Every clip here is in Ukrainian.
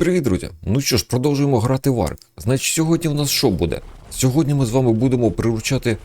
Привіт, друзі! Ну що ж, продовжуємо грати в Арк. Значить, сьогодні в нас що буде? Сьогодні ми з вами будемо приручати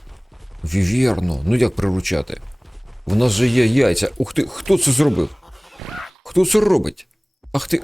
Вівєрну. Ну як приручати? В нас же є яйця. Ух ти, хто це зробив? Хто це робить? Ах ти.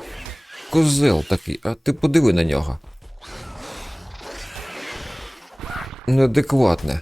Козел такий, а ти подиви на нього. Неадекватне.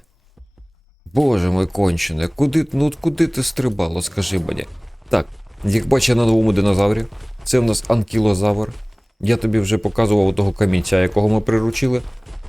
Боже мой кончене, куди, ну от куди ти стрибало, скажи мені. Так, як бачиш на новому динозаврі, це в нас анкілозавр. Я тобі вже показував того камінця, якого ми приручили.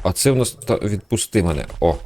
А це в нас та відпусти мене. О.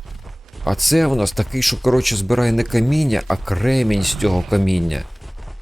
А це в нас такий, що коротше збирає не каміння, а кремінь з цього каміння.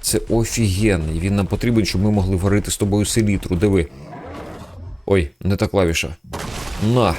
Це офігенний. Він нам потрібен, щоб ми могли варити з тобою селітру. Диви. Ой, не та клавіша. На.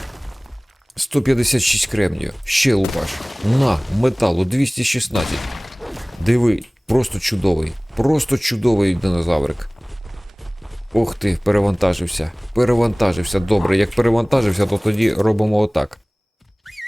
156 кремнію. Ще лупаш. На, металу 216. Диви, просто чудовий. Просто чудовий динозаврик. Ух ти, перевантажився. Перевантажився. Добре, як перевантажився, то тоді робимо отак.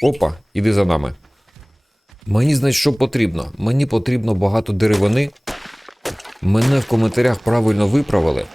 Опа, іди за нами. Мені значить, що потрібно. Мені потрібно багато деревини. Мене в коментарях правильно виправили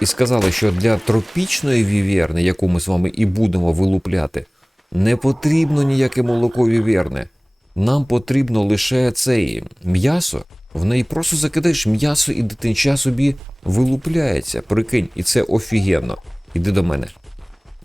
і сказали, що для тропічної вівєрни, яку ми з вами і будемо вилупляти, не потрібно ніяке молоко вівєрни. Нам потрібно лише цей м'ясо. В неї просто закидаєш м'ясо і дитинча собі вилупляється. Прикинь, і це офігенно. Іди до мене.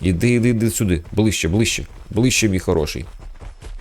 Іди, іди, іди сюди. Ближче, ближче. Ближче, мій хороший.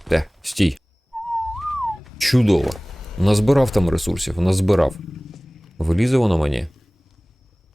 Те, стій. Чудово. Назбирав там ресурсів, назбирав. Вилізе воно мені?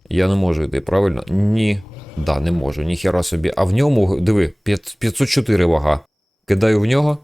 Я не можу йти, правильно? Ні. Да, не можу, ніхера собі. А в ньому, диви, п'ят- 504 вага. Кидаю в нього.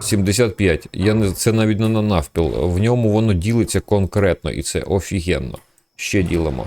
75. Я не, це навіть не на навпіл. В ньому воно ділиться конкретно, і це офігенно. Ще ділимо.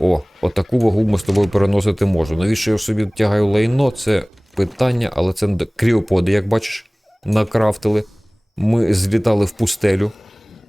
О, отаку вагу ми з тобою переносити можу. Навіщо я собі тягаю лайно? Це питання, але це кріоподи, як бачиш, накрафтили. Ми злітали в пустелю.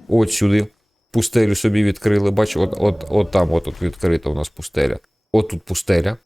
От сюди. Пустелю собі відкрили. Бач, от, от, от там от, от відкрита у нас пустеля. От тут пустеля.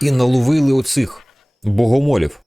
І наловили оцих богомолів.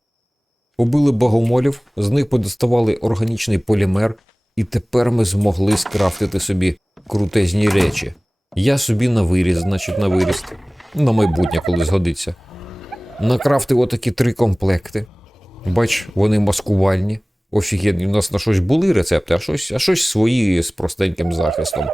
Убили богомолів, з них подоставали органічний полімер, і тепер ми змогли скрафтити собі крутезні речі. Я собі на виріз, значить, на виріст. На майбутнє, коли згодиться. Накрафтив отакі три комплекти. Бач, вони маскувальні. Офігенні. У нас на щось були рецепти, а щось, а щось свої з простеньким захистом.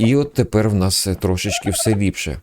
І от тепер в нас трошечки все ліпше.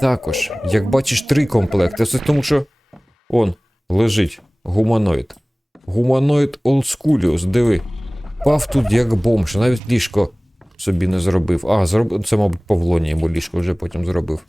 Також, як бачиш, три комплекти. Це тому, що. Он, лежить гуманоїд. Гуманоїд олдскуліус, диви. Пав тут як бомж, навіть ліжко собі не зробив. А, зроб... це, мабуть, Павлоні йому ліжко вже потім зробив.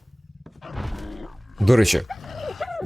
До речі,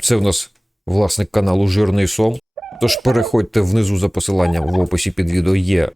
це в нас власник каналу Жирний Сом. Тож переходьте внизу за посиланням в описі під відео є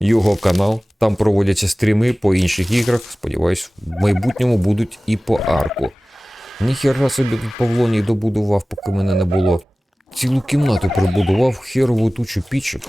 його канал. Там проводяться стріми по інших іграх. Сподіваюсь, в майбутньому будуть і по арку. Ніхера собі тут Павлоній добудував, поки мене не було. Цілу кімнату прибудував херову тучу пічок.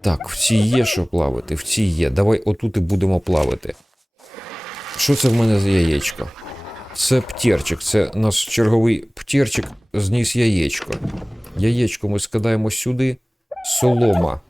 Так, в цій є що плавати, в цій є. Давай отут і будемо плавати. Що це в мене за яєчко? Це птєрчик, це наш черговий птєрчик зніс яєчко. Яєчко ми скидаємо сюди. Солома.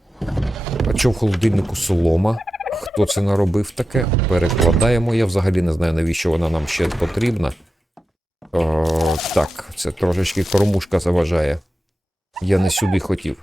А що в холодильнику солома? Хто це наробив таке? Перекладаємо. Я взагалі не знаю, навіщо вона нам ще потрібна. О, так, це трошечки кормушка заважає. Я не сюди хотів.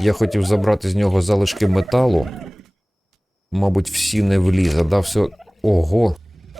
Я хотів забрати з нього залишки металу. Мабуть, всі не влізе. Да, все. Ого.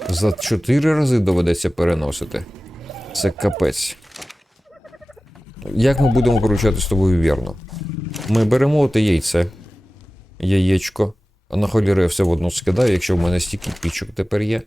За чотири рази доведеться переносити. Це капець. Як ми будемо поручати з тобою вірно? Ми беремо те яйце, яєчко, а на холіру я все в одну скидаю, якщо в мене стільки пічок тепер є.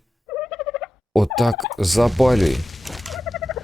Отак запалюй.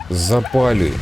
Запалюй.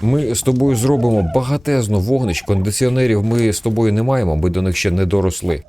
Ми з тобою зробимо багатезно вогнищ. Кондиціонерів ми з тобою не маємо, ми до них ще не доросли.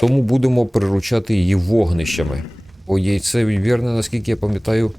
Тому будемо приручати її вогнищами. Бо яйце вірне, наскільки я пам'ятаю,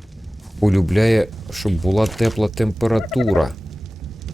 полюбляє, щоб була тепла температура.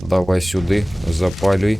Давай сюди, запалюй.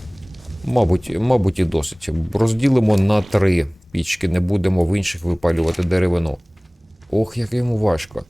Мабуть, мабуть, і досить. Розділимо на три пічки, не будемо в інших випалювати деревину. Ох, як йому важко.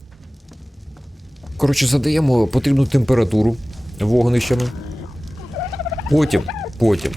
Коротше, задаємо потрібну температуру вогнищами. Потім, потім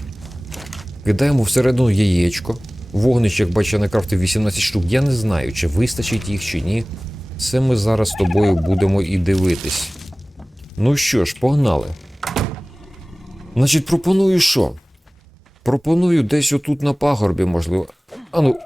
кидаємо всередину яєчко. Вогнище, як бачу, я накрафтив 18 штук. Я не знаю, чи вистачить їх, чи ні. Це ми зараз з тобою будемо і дивитись. Ну що ж, погнали. Значить, пропоную що? Пропоную десь отут на пагорбі, можливо. Ану,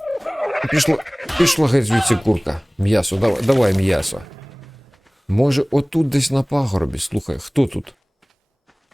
пішло, пішло геть звідси курка. М'ясо, давай, давай м'ясо. Може, отут десь на пагорбі. Слухай, хто тут?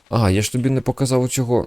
А, я ж тобі не показав оцього.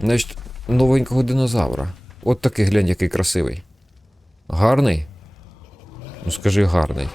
Значить, новенького динозавра. От такий глянь, який красивий. Гарний? Ну скажи гарний.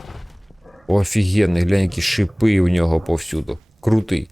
Офігенний, глянь, які шипи у нього повсюду. Крутий.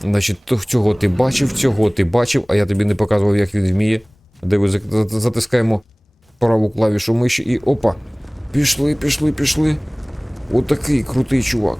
Значить, цього ти бачив, цього ти бачив, а я тобі не показував, як він вміє. Диви, за- за- затискаємо праву клавішу миші і опа! Пішли, пішли, пішли. Отакий крутий чувак.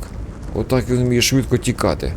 Отак він вміє швидко тікати.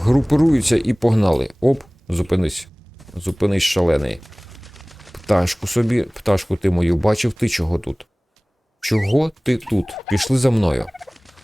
Групируються і погнали. Оп, зупинись. Зупинись, шалений. Пташку собі, пташку ти мою бачив, ти чого тут? Чого ти тут? Пішли за мною.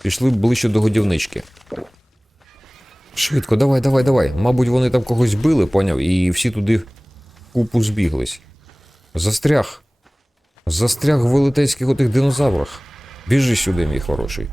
Пішли ближче до годівнички. Швидко, давай, давай, давай. Мабуть, вони там когось били, поняв, і всі туди купу збіглись. Застряг. Застряг в велетенських отих динозаврах. Біжи сюди, мій хороший.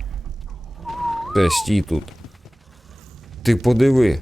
Те, стій тут. Ти подиви.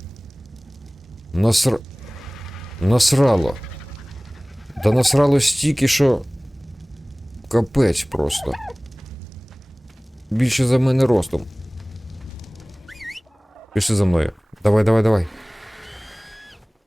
Наср... Насрало. Да насрало стільки, що. Капець просто. Більше за мене ростом. Пішли за мною. Давай, давай, давай.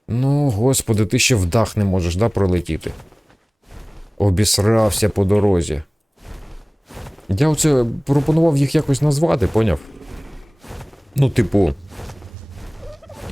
Ну, господи, ти ще в дах не можеш, да, пролетіти. Обісрався по дорозі. Я оце пропонував їх якось назвати, поняв? Ну, типу.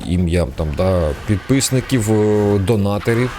Ім'ям там, да, підписників, е, донаторів,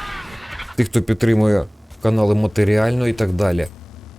тих, хто підтримує канали матеріально і так далі.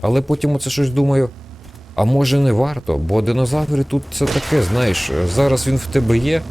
Але потім оце щось думаю. А може не варто, бо динозаври тут це таке, знаєш, зараз він в тебе є,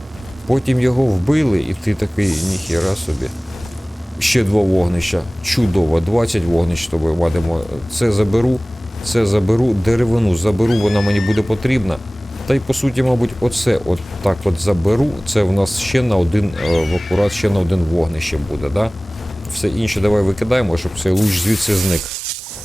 потім його вбили, і ти такий ніхіра собі. Ще два вогнища. Чудово, 20 вогнищ з тобою вадимо. Це заберу, це заберу, деревину заберу, вона мені буде потрібна. Та й по суті, мабуть, оце от так от заберу. Це в нас ще на один, е, в акурат ще на один вогнище буде, да? Все інше давай викидаємо, щоб цей луч звідси зник.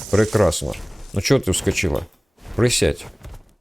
Прекрасно. Ну чого ти вскочила? Присядь.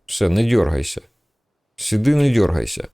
Все, не дергайся. Сиди, не дергайся.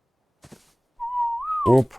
Оп.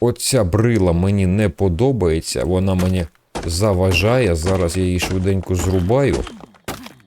Оця брила мені не подобається, вона мені заважає. Зараз я її швиденько зрубаю.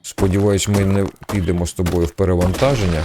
Сподіваюсь, ми не підемо з тобою в перевантаження.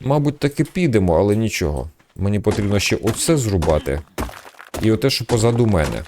Мабуть, таки підемо, але нічого. Мені потрібно ще оце зрубати. І оте, що позаду мене.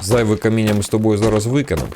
Зайве каміння ми з тобою зараз викинемо.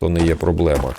То не є проблема.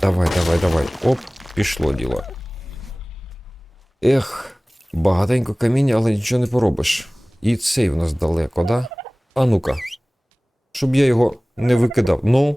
Давай, давай, давай. Оп, пішло діло. Ех, багатенько каміння, але нічого не поробиш. І цей в нас далеко, да? А ну-ка. Щоб я його не викидав. Ну.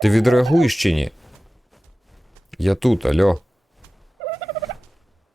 Ти відреагуєш чи ні? Я тут, альо.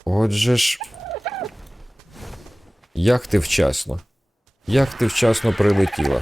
Отже ж. Як ти вчасно? Як ти вчасно прилетіла?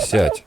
Сядь.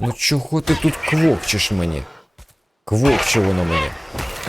Ну чого ти тут квокчеш мені? Квокче воно мені.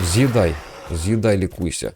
З'їдай, з'їдай, лікуйся.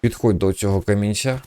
Підходь до цього камінця.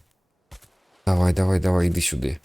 Давай, давай, давай, іди сюди.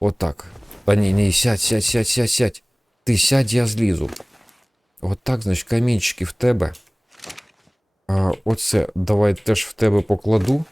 Отак. Та ні, ні, сядь, сядь, сядь, сядь, сядь. Ти сядь, я злізу. Отак, значить, камінчики в тебе. А, оце давай теж в тебе покладу.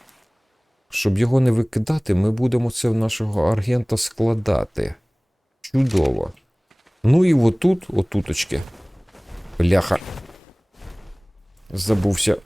Щоб його не викидати, ми будемо це в нашого аргента складати. Чудово. Ну і отут, отуточки. Бляха. Забувся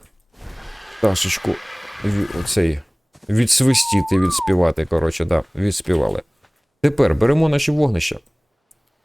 пташечку оцей, відсвистіти, відспівати. Коротше, да, відспівали. Тепер беремо наші вогнища.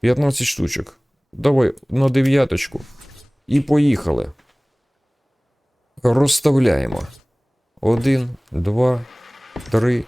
15 штучок. Давай на дев'яточку. І поїхали. Розставляємо. Один, два, три.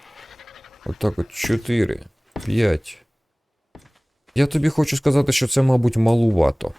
Отак от чотири, п'ять. Я тобі хочу сказати, що це, мабуть, малувато.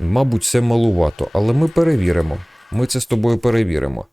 Мабуть, це малувато, але ми перевіримо. Ми це з тобою перевіримо.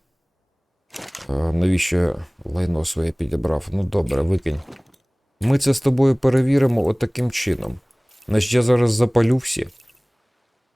А, навіщо лайно своє підібрав? Ну добре, викинь. Ми це з тобою перевіримо отаким чином. Значить, я зараз запалю всі.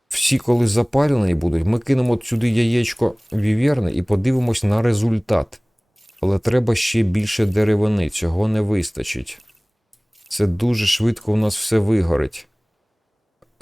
Всі, коли запалені будуть, ми кинемо сюди яєчко віверни і подивимось на результат. Але треба ще більше деревини, цього не вистачить. Це дуже швидко у нас все вигорить.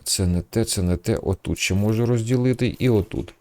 це не те, це не те. Отут ще можу розділити і отут.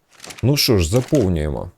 Ну що ж, заповнюємо.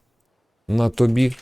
На тобі.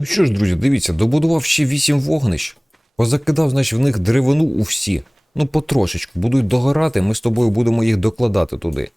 Ну що ж, друзі, дивіться, добудував ще 8 вогнищ. Позакидав, значить, в них деревину у всі. Ну, потрошечку. Будуть догорати, ми з тобою будемо їх докладати туди.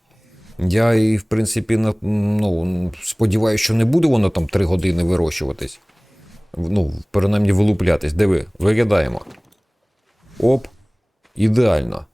Я і, в принципі, ну, сподіваюся, що не буде воно там 3 години вирощуватись. Ну, принаймні вилуплятись. Диви, виглядаємо. Оп. Ідеально.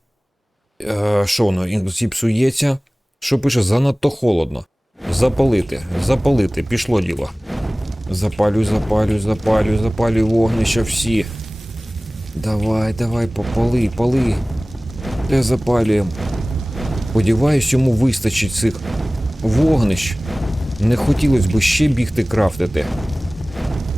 Е, що воно зіпсується? Що пише? Занадто холодно. Запалити, запалити, пішло діло. Запалюй, запалюй, запалюй, запалюй вогнища всі. Давай, давай, попали, пали. Де запалюємо? Сподіваюсь, йому вистачить цих вогнищ. Не хотілося б ще бігти крафтити.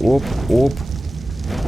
Оп, оп,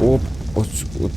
оп. От,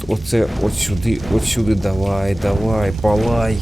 оце, от сюди, от сюди, давай, давай, палай.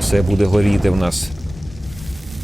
Все буде горіти в нас.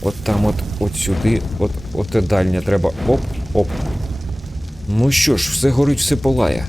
От там, от, от сюди, от, от те дальнє треба. Оп, оп. Ну що ж, все горить, все палає.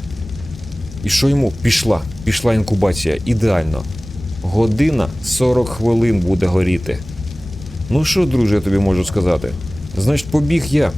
І що йому? Пішла. Пішла інкубація. Ідеально. Година 40 хвилин буде горіти. Ну що, друже, я тобі можу сказати? Значить, побіг я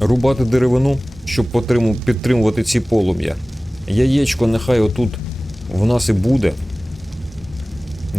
рубати деревину, щоб підтримувати ці полум'я. Яєчко нехай отут в нас і буде.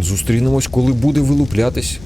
Зустрінемось, коли буде вилуплятись.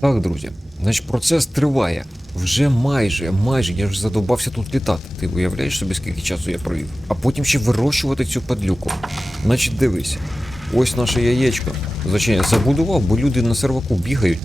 Так, друзі, значить процес триває. Вже майже, майже, я ж задовбався тут літати. Ти уявляєш собі, скільки часу я провів? А потім ще вирощувати цю падлюку. Значить, дивись, ось наше яєчко. Значить, забудував, бо люди на серваку бігають.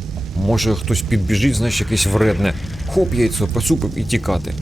Може хтось підбіжить, знаєш, якесь вредне. Хоп, яйцо поцупив і тікати.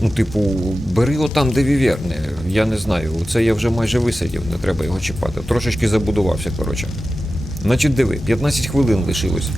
Ну, типу, бери отам, де віверне. Я не знаю. Це я вже майже висадів, не треба його чіпати. Трошечки забудувався, коротше. Значить, диви, 15 хвилин лишилось.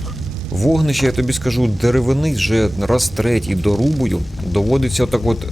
Вогнище, я тобі скажу, деревини вже раз третій дорубую. Доводиться отак от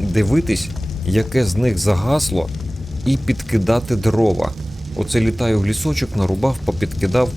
дивитись, яке з них загасло, і підкидати дрова. Оце літаю в лісочок, нарубав, попідкидав.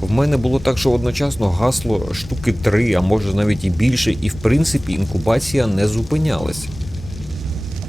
В мене було так, що одночасно гасло штуки три, а може навіть і більше, і в принципі інкубація не зупинялась.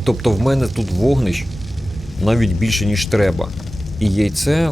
Тобто в мене тут вогнищ навіть більше, ніж треба. І яйце,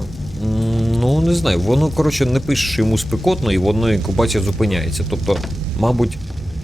ну не знаю, воно, коротше, не пише, що йому спекотно, і воно інкубація зупиняється. Тобто, мабуть,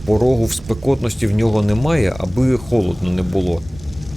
порогу в спекотності в нього немає, аби холодно не було.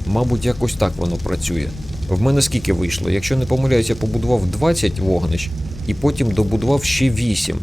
Мабуть, якось так воно працює. В мене скільки вийшло? Якщо не помиляюсь, я побудував 20 вогнищ і потім добудував ще 8.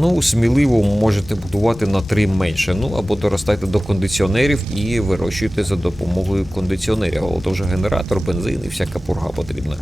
Ну, сміливо можете будувати на 3 менше. Ну або доростайте до кондиціонерів і вирощуйте за допомогою кондиціонерів. Але то вже генератор, бензин і всяка пурга потрібна.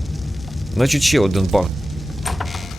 Значить, ще один баг.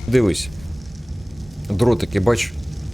Дивись. Дротики, бач.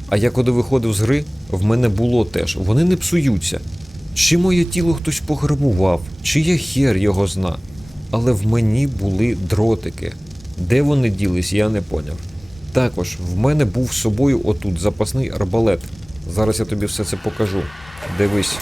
А я коли виходив з гри, в мене було теж. Вони не псуються. Чи моє тіло хтось пограбував, чи я хер його зна. Але в мені були дротики. Де вони ділись, я не поняв. Також в мене був з собою отут запасний арбалет. Зараз я тобі все це покажу. Дивись.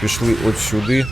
Пішли от сюди.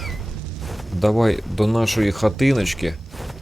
Давай до нашої хатиночки.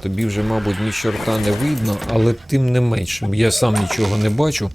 Тобі вже, мабуть, ні чорта не видно, але тим не менше, я сам нічого не бачу.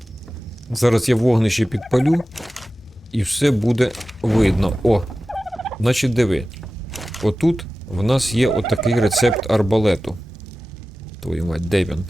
Зараз я вогнище підпалю, і все буде видно. О, значить, диви. Отут в нас є отакий рецепт арбалету. Твою мать, де він?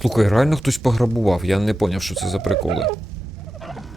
Слухай, реально хтось пограбував, я не поняв, що це за приколи.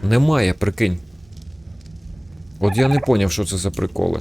Немає, прикинь. От я не поняв, що це за приколи.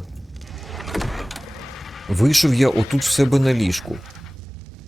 Вийшов я отут в себе на ліжку.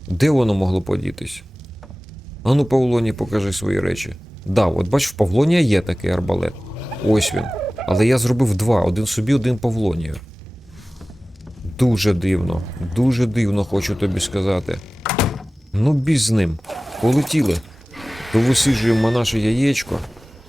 Де воно могло подітись? Ану, Павлоні, покажи свої речі. Да, от бач, в Павлонія є такий арбалет. Ось він. Але я зробив два: один собі, один Павлонію. Дуже дивно, дуже дивно, хочу тобі сказати. Ну, біз з ним. Полетіли. То висиджуємо наше яєчко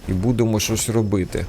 і будемо щось робити.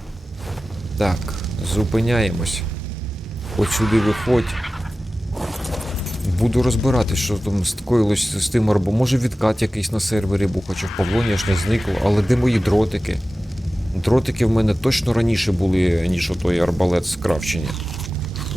Так, зупиняємось. От сюди виходь. Буду розбиратись, що там скоїлось з тим арбо. Може відкат якийсь на сервері був, хоча в Павлоні аж не зникло, але де мої дротики? Дротики в мене точно раніше були, ніж отой арбалет з кравчення.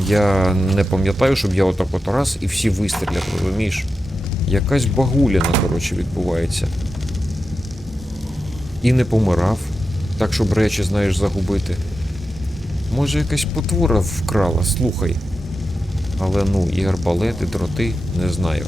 Я не пам'ятаю, щоб я отак от раз і всі вистріляли, розумієш? Якась багуліна, коротше, відбувається. І не помирав, так щоб речі, знаєш, загубити. Може, якась потвора вкрала, слухай. Але ну, і арбалети, дроти, не знаю.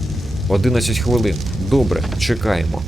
11 хвилин. Добре, чекаємо.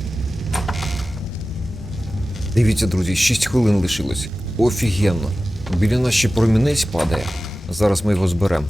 Дивіться, друзі, 6 хвилин лишилось. Офігенно. Біля ще промінець падає. Зараз ми його зберемо.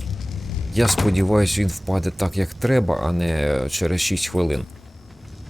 Я сподіваюся, він впаде так, як треба, а не через 6 хвилин.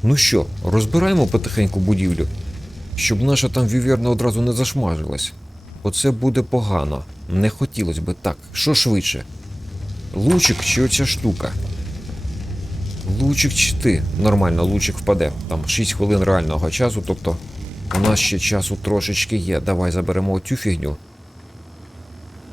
Ну що, розбираємо потихеньку будівлю, щоб наша там віверна одразу не зашмажилась. Оце буде погано. Не хотілося би так. Що швидше? Лучик чи оця штука? Лучик чи ти? Нормально, лучик впаде. Там 6 хвилин реального часу, тобто у нас ще часу трошечки є. Давай заберемо цю фігню.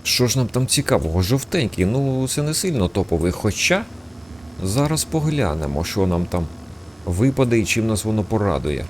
Що ж нам там цікавого? Жовтенький, ну це не сильно топовий. Хоча зараз поглянемо, що нам там випаде і чим нас воно порадує.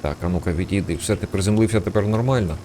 Так, а ну-ка відійди. Все, ти приземлився тепер нормально.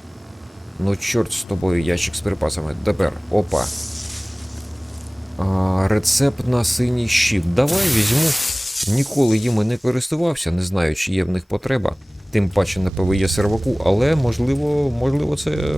Ну, чорт з тобою, ящик з припасами. Тепер, опа. Рецепт на синій щит. Давай візьму. Ніколи їми не користувався, не знаю, чи є в них потреба. Тим паче на ПВЄ серваку, але можливо, можливо, це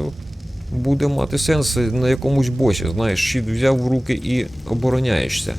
буде мати сенс на якомусь босі. Знаєш, щит взяв в руки і обороняєшся.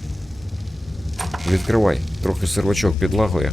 Відкривай, трохи сервачок підлагує.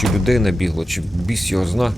Чи людей набігло, чи біс його зна.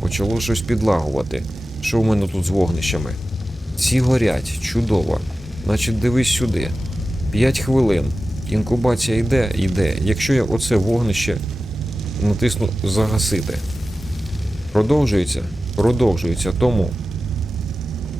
Почало щось підлагувати. Що в мене тут з вогнищами? Ці горять, чудово. Значить, дивись сюди. 5 хвилин. Інкубація йде, йде. Якщо я оце вогнище натисну загасити. Продовжується? Продовжується. Тому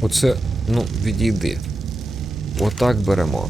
оце, ну, відійди. Отак беремо.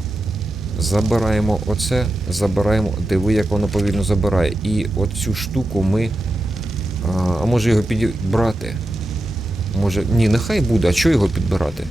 Забираємо оце, забираємо. Диви, як воно повільно забирає. І оцю штуку ми. А, а може його підібрати? Може. Ні, нехай буде, а чого його підбирати?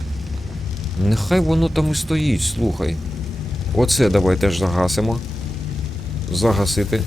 Нехай воно там і стоїть, слухай. Оце давай теж загасимо. Загасити.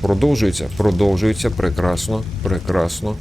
Продовжується, продовжується. Прекрасно, прекрасно.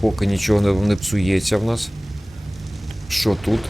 Поки нічого не, не псується в нас. Що тут?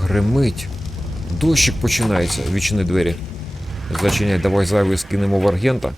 Гримить. Дощик починається. Відчини двері. Зачиняй, давай зайвий скинемо в аргента.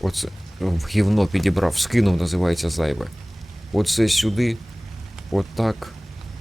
Оце в гівно підібрав, скинув, називається зайве. Оце сюди. Отак.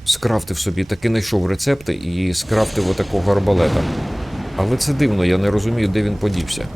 Скрафтив собі, таки знайшов рецепти і скрафтив отакого арбалета. Але це дивно, я не розумію, де він подівся.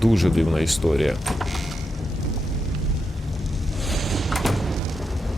Дуже дивна історія.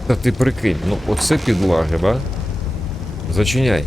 Та ти прикинь, ну оце підлаги, да? Зачиняй.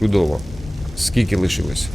Чудово. Скільки лишилось?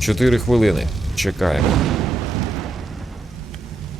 Чотири хвилини. Чекаємо.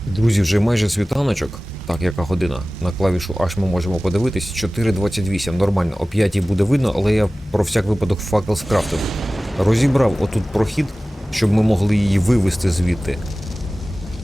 Друзі, вже майже світаночок. Так, яка година? На клавішу аж ми можемо подивитись. 4.28. Нормально. О 5 буде видно, але я про всяк випадок факел скрафтив. Розібрав отут прохід, щоб ми могли її вивести звідти.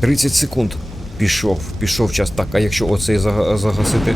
30 секунд. Пішов, пішов час. Так, а якщо оцей загасити?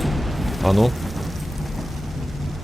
Ану.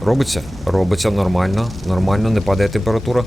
Робиться? Робиться нормально. Нормально, не падає температура.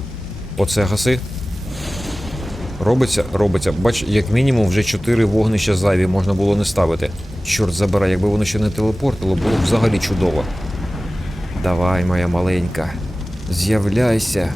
Оце гаси. Робиться, робиться. Бач, як мінімум вже 4 вогнища зайві можна було не ставити. Чорт забирай, якби воно ще не телепортило, було б взагалі чудово. Давай, моя маленька. З'являйся.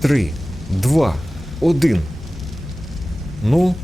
Три, два, один. Ну.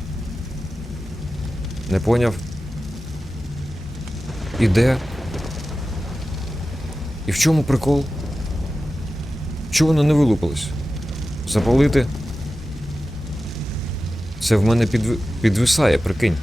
Не поняв. Іде. І в чому прикол? Чого воно не вилупилось? Запалити? Це в мене підв... підвисає, прикинь.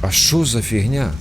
А що за фігня?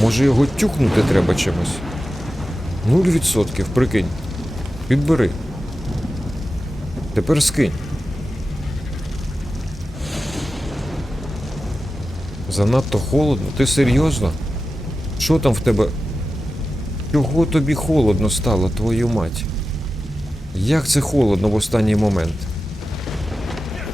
Може його тюкнути треба чимось? Нуль відсотків, прикинь. Підбери. Тепер скинь. Занадто холодно. Ти серйозно? Що там в тебе? Чого тобі холодно стало, твою мать? Як це холодно в останній момент?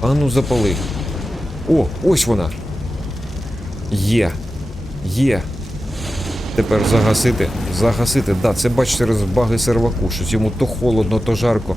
Ану запали. О, ось вона. Є. Є. Тепер загасити. Загасити. Да, це бач через баги серваку. Щось йому то холодно, то жарко.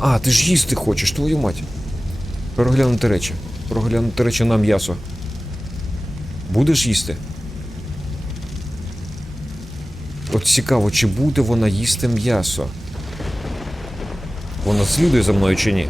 А, ти ж їсти хочеш, твою мать. Проглянути речі. Проглянути речі на м'ясо. Будеш їсти? От цікаво, чи буде вона їсти м'ясо? Вона слідує за мною чи ні?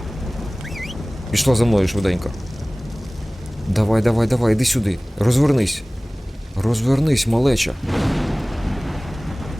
Пішла за мною швиденько. Давай, давай, давай, іди сюди. Розвернись. Розвернись, малеча.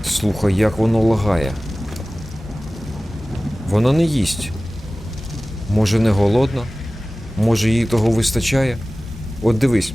Слухай, як воно лагає. Вона не їсть. Може не голодна? Може їй того вистачає? От дивись,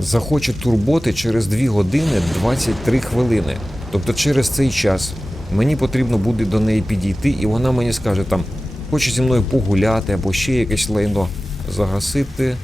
захоче турботи через 2 години 23 хвилини. Тобто через цей час мені потрібно буде до неї підійти, і вона мені скаже там, хоче зі мною погуляти або ще якесь лайно. Загасити.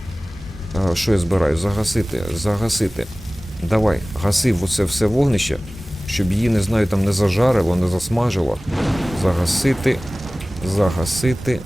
Що я збираю? Загасити, загасити. Давай, гаси оце все вогнище, щоб її, не знаю, там не зажарило, не засмажило. Загасити, загасити.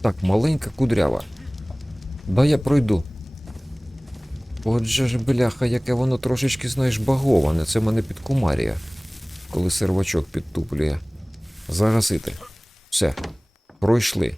Так, маленька кудрява. Да я пройду. Отже ж, бляха, яке воно трошечки, знаєш, баговане. Це мене підкумарія. Коли сервачок підтуплює. Загасити. Все. Пройшли.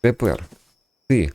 Тепер. Ти.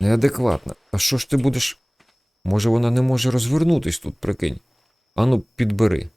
Неадекватна. А що ж ти будеш. Може вона не може розвернутись тут, прикинь. Ану, підбери.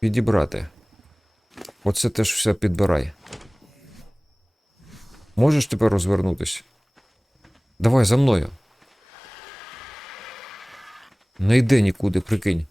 Підібрати. Оце теж все підбирай. Можеш тепер розвернутись? Давай за мною. Не йде нікуди, прикинь.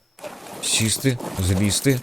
Сісти, злізти.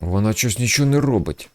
Вона щось нічого не робить.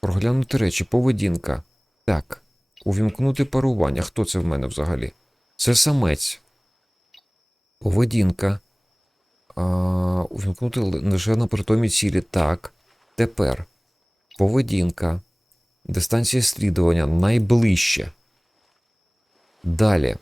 Проглянути речі, поведінка. Так. Увімкнути парування. Хто це в мене взагалі? Це самець. Поведінка. А, увімкнути лише на притомі цілі. Так. Тепер. Поведінка. Дистанція слідування найближче. Далі.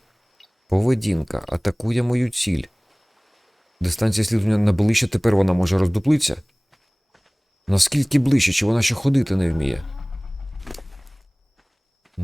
Поведінка. Атакує мою ціль. Дистанція слідування найближче. Тепер вона може роздуплитися. Наскільки ближче, чи вона ще ходити не вміє?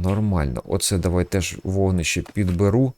Нормально. Оце давай теж вогнище підберу.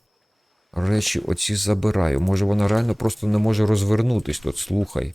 Речі оці забираю. Може вона реально просто не може розвернутись тут, слухай.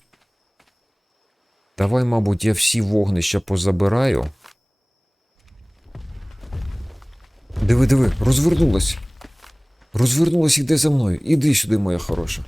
Давай, мабуть, я всі вогнища позабираю. Диви, диви, розвернулась. Розвернулась, іде за мною. Іди сюди, моя хороша.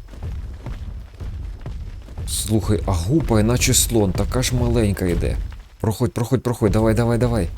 Слухай, а гупає, наче слон, така ж маленька йде. Проходь, проходь, проходь, давай, давай, давай.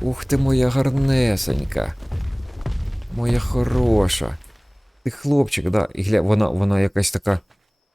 Ух ти, моя гарнесенька. Моя хороша. Ти хлопчик, да. І гля, вона, вона якась така.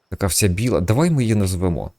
Така вся біла. Давай ми її назвемо.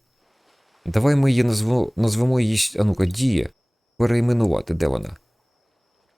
Давай ми її назвемо, назвемо її. А ну-ка, діє. Перейменувати, де вона?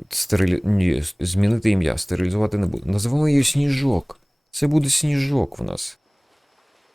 Стерилі... Ні, змінити ім'я, стерилізувати не буду. Назвемо її Сніжок. Це буде сніжок в нас.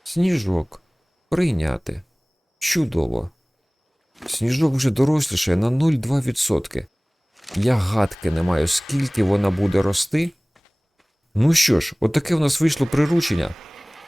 Сніжок. Прийняти. Чудово. Сніжок вже дорослішає на 0,2%. Я гадки не маю, скільки вона буде рости. Ну що ж, отаке в нас вийшло приручення.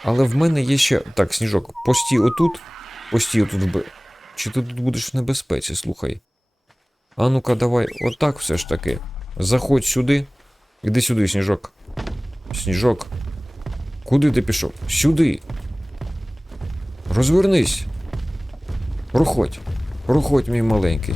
Але в мене є ще. Так, сніжок, постій отут. Постій отут. в Чи ти тут будеш в небезпеці, слухай. А ну-ка, давай, отак все ж таки. Заходь сюди. Іди сюди, сніжок. Сніжок. Куди ти пішов? Сюди. Розвернись. Проходь. Проходь, мій маленький.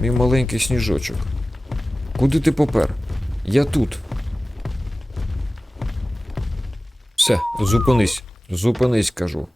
Мій маленький сніжочок. Куди ти попер? Я тут. Все, зупинись. Зупинись, кажу.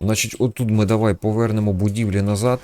Значить, отут ми давай повернемо будівлі назад,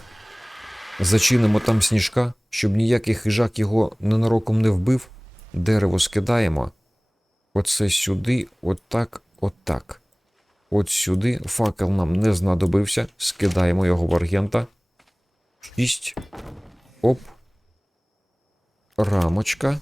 зачинимо там сніжка, щоб ніякий хижак його ненароком не вбив. Дерево скидаємо. Оце сюди, отак, отак. От сюди. Факел нам не знадобився. Скидаємо його в аргента. Шість. Оп. Рамочка.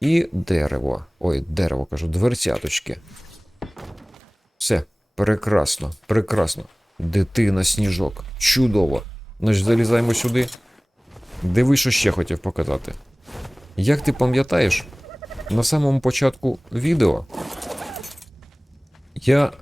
І дерево. Ой, дерево кажу, дверцяточки. Все, прекрасно, прекрасно. Дитина сніжок. Чудово. Значить, залізаємо сюди. Диви, що ще хотів показати. Як ти пам'ятаєш, на самому початку відео я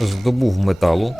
здобув металу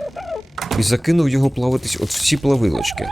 і закинув його плаватись от в ці плавилочки.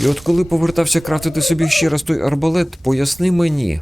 І от коли повертався крафтити собі ще раз той арбалет, поясни мені,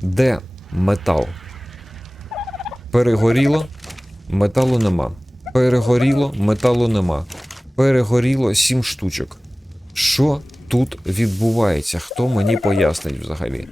де метал? Перегоріло, металу нема. Перегоріло, металу нема. Перегоріло сім штучок. Що тут відбувається? Хто мені пояснить взагалі?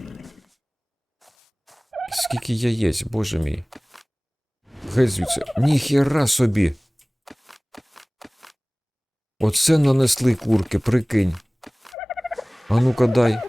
Скільки яєць, боже мій. Геть звідси. Ніхіра собі. Оце нанесли курки, прикинь. А ну-ка дай.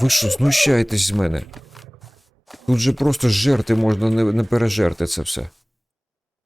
Ви що, знущаєтесь з мене? Тут же просто жерти можна не, не пережерти це все.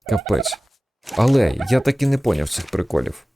Капець. Але я так і не поняв цих приколів.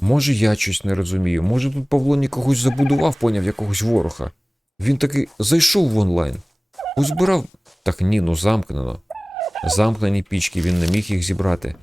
Може, я щось не розумію. Може тут Павло когось забудував, поняв якогось ворога. Він таки зайшов в онлайн. Узбирав. Так ні, ну замкнено. Замкнені пічки, він не міг їх зібрати.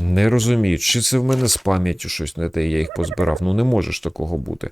Не розумію, чи це в мене з пам'яттю щось не те, я їх позбирав. Ну не може ж такого бути.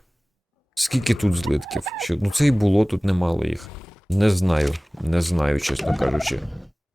Скільки тут злитків? Що, ну це і було, тут немало їх. Не знаю, не знаю, чесно кажучи.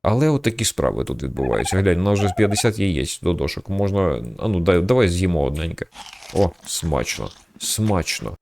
Але от такі справи тут відбуваються. Глянь, у нас вже 50 яєць до дошок. Можна. А ну дай, давай з'їмо одненьке. О, смачно. Смачно.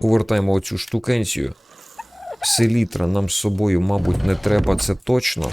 Повертаємо оцю штукенцію. Селітра нам з собою, мабуть, не треба, це точно.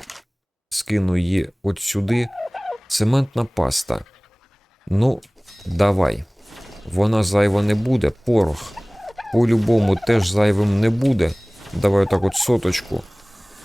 Скину її от сюди. Цементна паста. Ну, давай. Вона зайва не буде. Порох. По-любому теж зайвим не буде. Давай отак от соточку.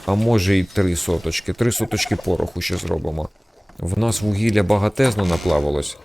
А може і три соточки. Три соточки пороху ще зробимо. В нас вугілля багатезно наплавалось.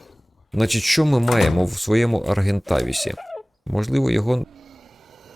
Значить, що ми маємо в своєму аргентавісі? Можливо, його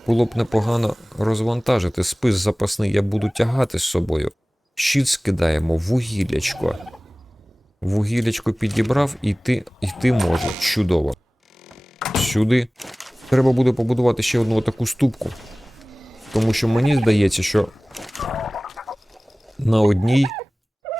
було б непогано розвантажити. Спис запасний я буду тягати з собою. Щит скидаємо, вугіллячко. Вугіллячко підібрав, і йти, може. Чудово. Сюди. Треба буде побудувати ще одну таку ступку. Тому що мені здається, що на одній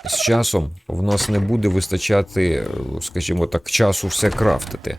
з часом в нас не буде вистачати, скажімо так, часу все крафтити.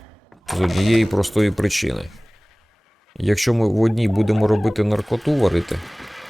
З однієї простої причини. Якщо ми в одній будемо робити наркоту варити,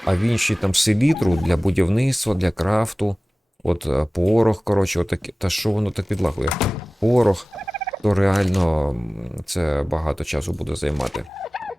а в іншій там селітру для будівництва, для крафту, от е, порох, коротше, отаке, та що воно так підлагує? Порох, то реально це багато часу буде займати.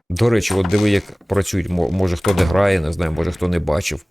До речі, от диви, як працюють. Може хто не грає, не знаю, може хто не бачив.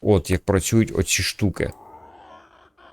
От як працюють оці штуки.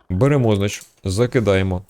Беремо, значить, закидаємо.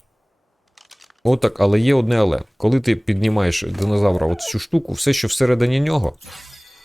Отак, але є одне але. Коли ти піднімаєш динозавра от цю штуку, все, що всередині нього,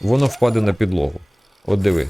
воно впаде на підлогу. От диви.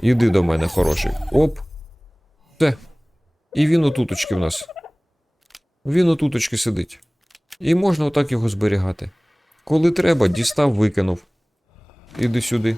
Іди до мене, хороший. Оп. Все. І він отуточки в нас. Він отуточки сидить. І можна отак його зберігати. Коли треба, дістав, викинув. Іди сюди.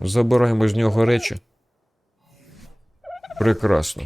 Забираємо з нього речі. Прекрасно.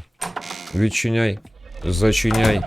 Відчиняй, зачиняй.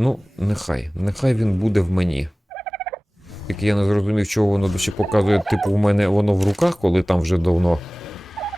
Ну, нехай, нехай він буде в мені. Тільки я не зрозумів, чого воно досі показує, типу, в мене воно в руках, коли там вже давно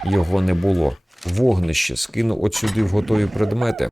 його не було. Вогнище скину от сюди в готові предмети.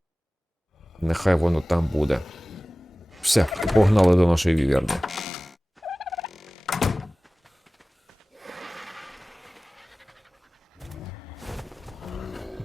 Нехай воно там буде. Все, погнали до нашої віверни.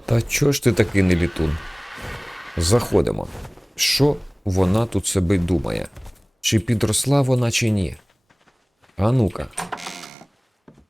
Та чого ж ти такий не літун? Заходимо. Що вона тут себе думає? Чи підросла вона, чи ні? А ну-ка.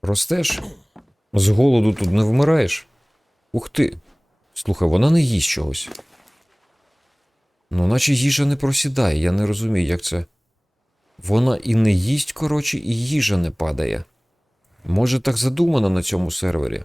Ростеш? З голоду тут не вмираєш? Ух ти. Слухай, вона не їсть чогось. Ну, наче їжа не просідає, я не розумію, як це. Вона і не їсть, коротше, і їжа не падає. Може, так задумано на цьому сервері?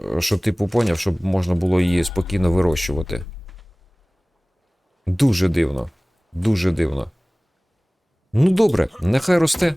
Е, Що типу поняв, щоб можна було її спокійно вирощувати. Дуже дивно. Дуже дивно. Ну добре, нехай росте.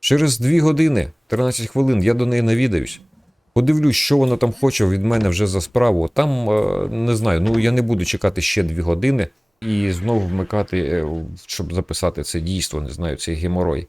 Через дві години, 13 хвилин, я до неї навідаюсь. Подивлюсь, що вона там хоче від мене вже за справу. Там е, не знаю, ну я не буду чекати ще дві години і знову вмикати, е, щоб записати це дійство, не знаю, цей геморой.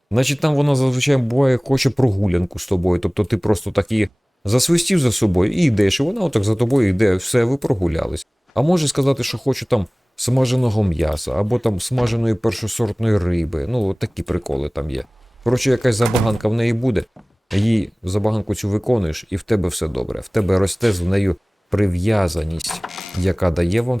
Значить, там вона зазвичай буває хоче прогулянку з тобою. Тобто ти просто так її засвистів за собою і йдеш, і вона отак за тобою йде, все, ви прогулялись. А може сказати, що хочу там смаженого м'яса, або там смаженої першосортної риби. Ну, такі приколи там є. Коротше, якась забаганка в неї буде, їй забаганку цю виконуєш, і в тебе все добре. В тебе росте з нею прив'язаність, яка дає вам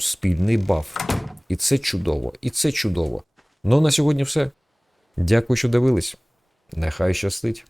спільний баф. І це чудово, і це чудово. Ну, на сьогодні все. Дякую, що дивились. Нехай щастить.